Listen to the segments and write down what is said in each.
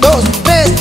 dos, tres.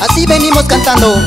Así venimos cantando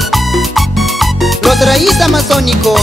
Los raíces amazónicos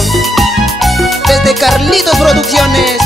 Desde Carlitos Producciones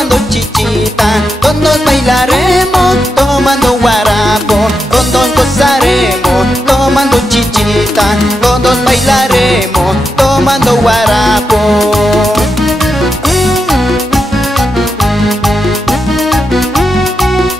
tomando chichita. Todos bailaremos tomando guarapo. Todos gozaremos tomando chichita. Todos bailaremos tomando guarapo.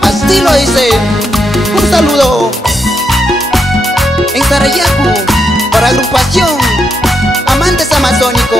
Así lo dice Un saludo. En Sarayaku Para agrupación Amantes amazónicos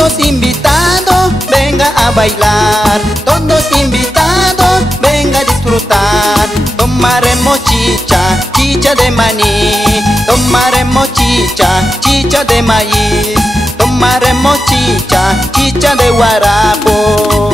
Todos invitados, venga a bailar. Todos invitados, venga a disfrutar. Tomaremos chicha, chicha de maní. Tomaremos chicha, chicha de maíz. Tomaremos chicha, chicha de guarapo.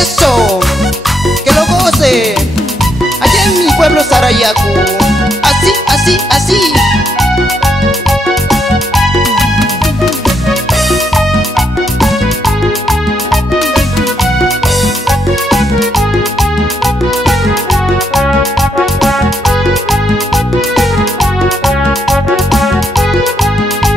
Eso, que lo goce. Allá en mi pueblo Sarayaku Así, así, así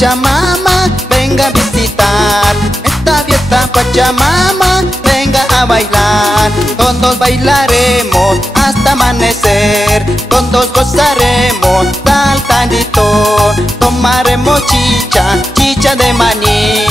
Pachamama, venga a visitar. Esta fiesta Pachamama, venga a bailar. Todos bailaremos hasta amanecer. Todos gozaremos saltandito Tomaremos chicha, chicha de maní.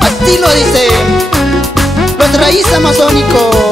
Así lo dice Los raíces amazónicos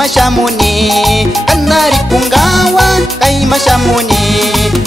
mashamuni kanari kungawa kai mashamuni.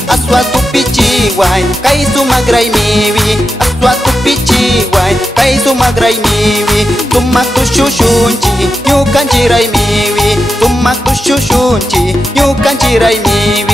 Aswa tupichiwai kai sumagrai miwi aswa tupichiwai kai sumagrai miwi tuma tushushunchi yukanjirai miwi. Tuma tushushunchi yukanjirai miwi.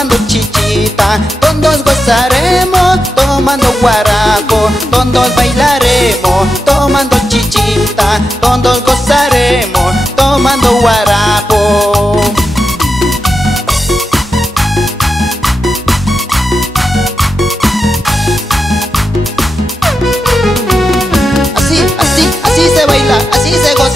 Tomando chichita Todos gozaremos tomando guarapo Todos bailaremos tomando chichita